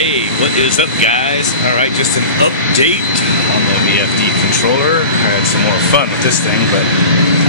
Hey, what is up, guys? All right, just an update on the VFD controller. I had some more fun with this thing, but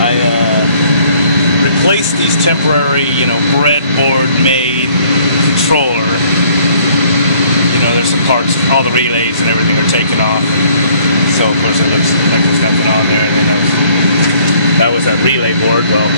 I uh, replaced these temporary, you know, breadboard-made controller. You know, there's some parts, all the relays and everything are taken off. So of course it looks like there's nothing on there. That was that relay board. Well,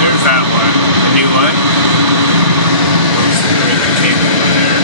there's that one, the new one. There's the cable in there.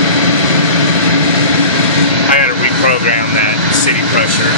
I had to reprogram that city pressure.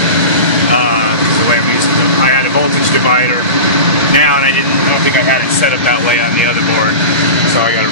Uh, the way I'm using it, I had a voltage divider now, and I didn't. I don't think I had it set up that way on the other board, so I got to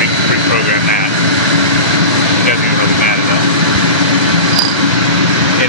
re- reprogram that. It doesn't even really matter though.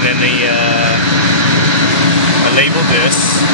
And then the uh, I labeled this.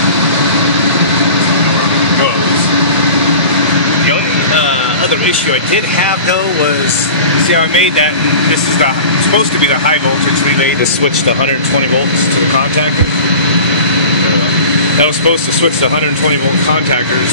Goes. The only uh, other issue I did have though was see how I made that. This is the supposed to be the high voltage relay to switch the 120 volts to the contactor. That was supposed to switch the 120 volt contactors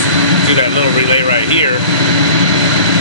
to that little relay right here.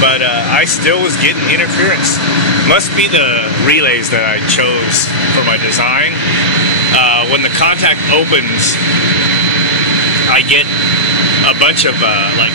But uh, I still was getting interference. Must be the relays that I chose for my design. Uh, when the contact opens, I get a bunch of uh, like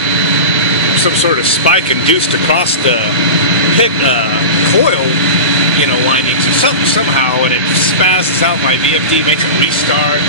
some sort of spike induced across the uh, coil, you know, windings or something somehow, and it spazzes out my VFD, makes it restart.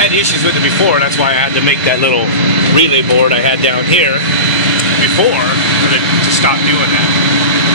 I had issues with it before, that's why I had to make that little relay board I had down here before for it to stop doing that.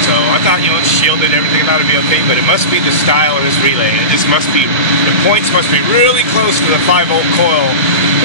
So I thought, you know, it's shielded, everything about would be okay, but it must be the style of this relay. It just must be, the points must be really close to the 5 volt coil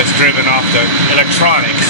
that's driven off the electronics.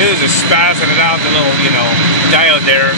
It was just spazzing it out, the little, you know, diode there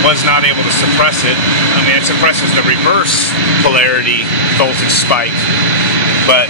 was not able to suppress it. I mean, it suppresses the reverse polarity voltage spike, but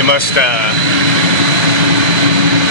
it must, uh,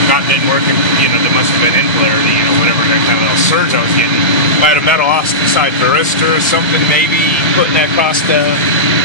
not been working, you know, there must have been in polarity, you know, whatever that kind of little surge I was getting. I had a metal oxide varistor or something, maybe putting that across the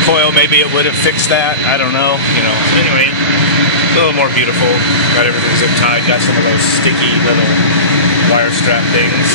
coil, maybe it would have fixed that. I don't know, you know. Anyway, a little more beautiful. Got everything zip tied, got some of those sticky little wire strap things.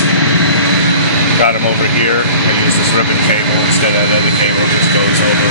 Got them over here. I use this ribbon cable instead of that other cable. Just goes over,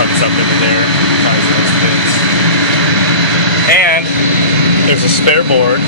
tucks up into there, ties those pins. And there's a spare board.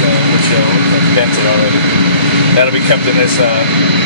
Uh, already. That'll be kept in this uh,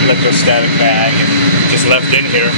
electrostatic bag and just left in here.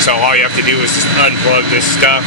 So all you have to do is just unplug this stuff,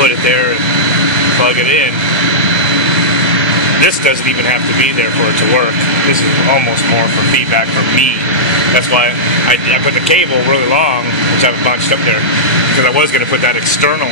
put it there, and plug it in. This doesn't even have to be there for it to work. This is almost more for feedback from me. That's why I, I put the cable really long, which I've bunched up there, because I was going to put that external,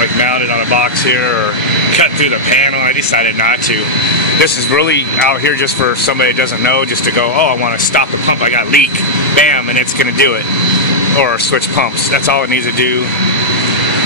like mounted on a box here or cut through the panel. I decided not to. This is really out here just for somebody that doesn't know, just to go, oh, I want to stop the pump. I got leak. Bam, and it's going to do it. Or switch pumps. That's all it needs to do.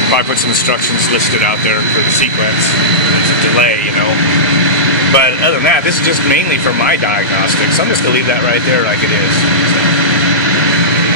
Probably put some instructions listed out there for the sequence. It's a delay, you know. But other than that, this is just mainly for my diagnostics. So I'm just gonna leave that right there like it is. So,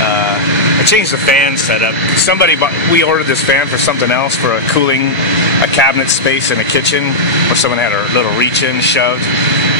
uh, I changed the fan setup. Somebody, bought, we ordered this fan for something else for a cooling, a cabinet space in a kitchen where someone had a little reach-in shoved,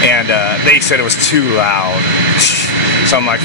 and uh, they said it was too loud. So I'm like,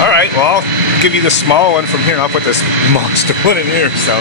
all right, well, I'll give you the small one from here, and I'll put this monster one in here. So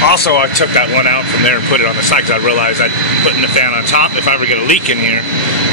also, I took that one out from there and put it on the side because I realized I'd putting the fan on top. If I ever get a leak in here,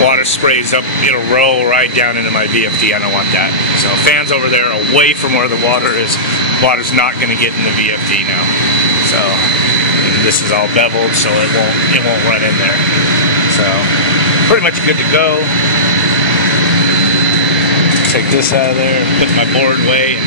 water sprays up, it'll roll right down into my VFD. I don't want that. So fans over there, away from where the water is. Water's not going to get in the VFD now. So this is all beveled, so it won't it won't run in there. So pretty much good to go. Take this out of there, put my board away, and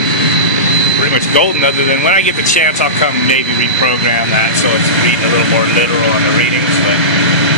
pretty much golden other than when I get the chance I'll come maybe reprogram that so it's reading a little more literal on the readings but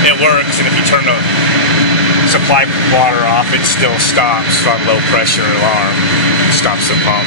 it works and if you turn the supply water off it still stops on low pressure alarm stops the pump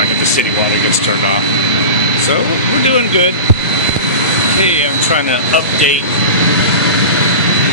like if the city water gets turned off. So we're doing good. Okay I'm trying to update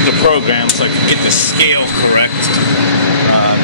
the program so I can get the scale correct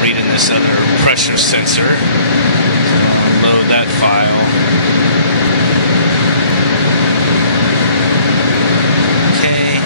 reading this other pressure sensor load that file. Okay.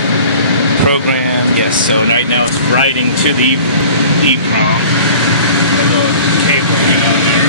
Program. Yes, so right now it's writing to the EEPROM. There.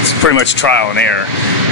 It's pretty much trial and error.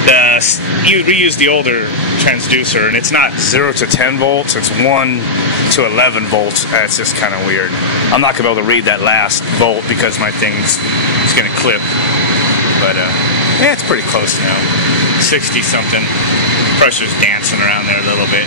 The you reuse the older transducer, and it's not zero to 10 volts. It's one to 11 volts. That's just kind of weird. I'm not gonna be able to read that last volt because my thing's it's gonna clip. But uh, yeah, it's pretty close now. 60 something. Pressure's dancing around there a little bit.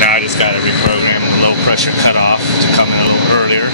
Now I just gotta reprogram the low pressure cutoff to come in a little earlier.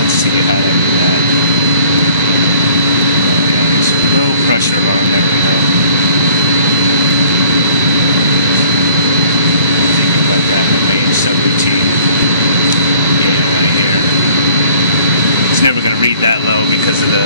Let's see how I do that. So no pressure on there. Think about that. Wave 17. It's never going to read that low because of the,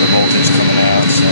the voltage coming out. So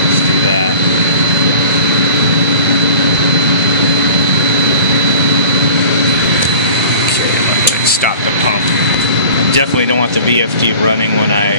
let's do that. Okay, I'm going to stop the pump. Definitely VFD running when I,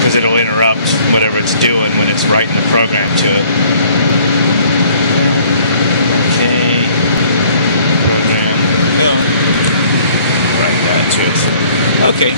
because it'll interrupt whatever it's doing when it's writing the program to it. Okay. Program. Go. Write that to it. Okay.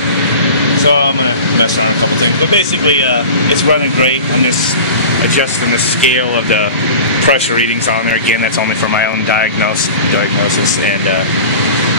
So I'm gonna mess around a couple things, but basically, uh, it's running great. I'm just adjusting the scale of the pressure readings on there. Again, that's only for my own diagnose, diagnosis, and uh,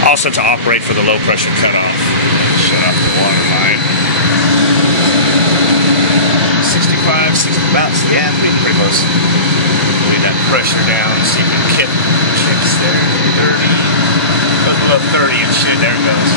also to operate for the low pressure cutoff. Shut off the water line. 65, 60 about, yeah, pretty, pretty close. Leave that pressure down, see if it kip kicks there. 30, about, about 30 and shit, there it goes.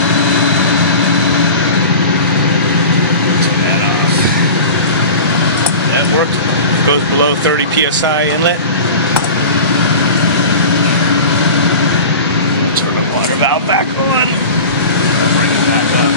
Turn that off. That worked. Goes below 30 psi inlet. Turn the water valve back on. Bring it back up.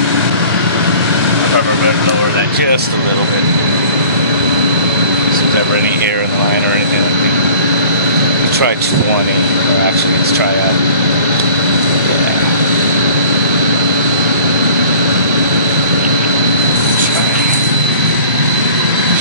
Probably better lower that just a little bit. So there's ever any air in the line or anything. We try 20, or actually let's try a, yeah.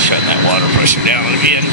Shut pressure down again.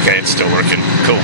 Okay, it's still working. Cool.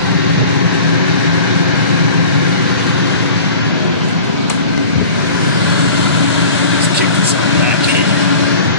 Let's kick this on back in.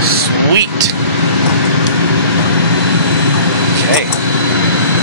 Sweet. Okay.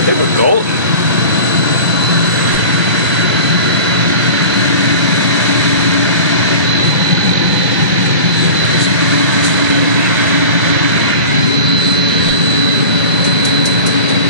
They were golden.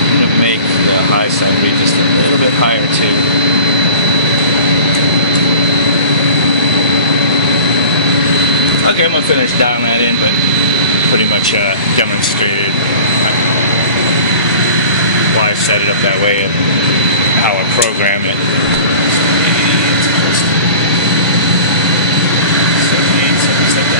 I'm gonna make the high side read just a little bit higher too. Okay, I'm gonna finish dialing that in, but pretty much uh, demonstrated why I set it up that way and how I program it.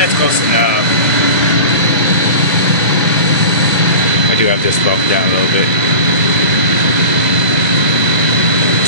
That's close enough. I do have this bumped down a little bit.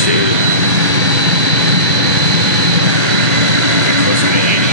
Two. Closer to 80.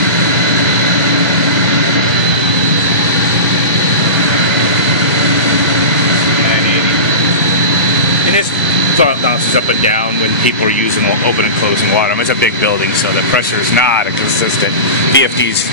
And this thought bounces up and down when people are using open and closing water. I mean, it's a big building, so the pressure is not a consistent. VFD's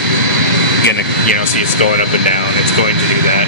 gonna, you know, see it's going up and down. It's going to do that.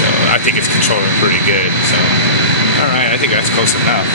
So I think it's controlling pretty good. So, all right, I think that's close enough.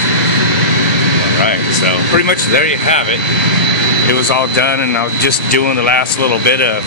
All right, so pretty much there you have it. It was all done, and I was just doing the last little bit of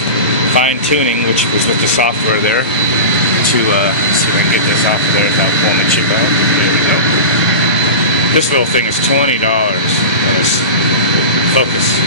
fine tuning, which was with the software there to uh, see if I can get this off of there without pulling the chip out. There we go. This little thing is twenty dollars. Focus.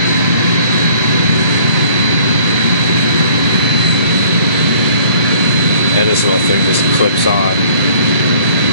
And this little thing just clips on.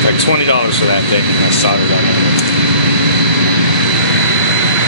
It's like twenty dollars for that thing. I soldered on it.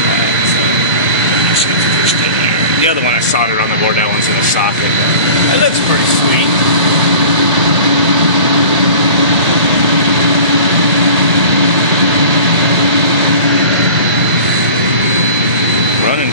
Alright, so just gets pushed in there. The other one I soldered on the board. That one's in a socket. It looks pretty sweet.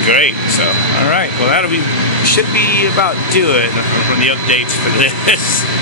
great. So, all right. Well, that'll be should be about do it from the updates for this.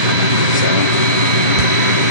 So,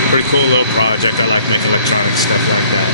pretty cool little project. I like making electronic stuff like that.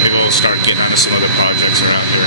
Maybe we'll start getting onto some other projects around here,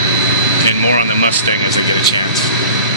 and more on the Mustang as I get a chance.